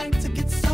night to get some.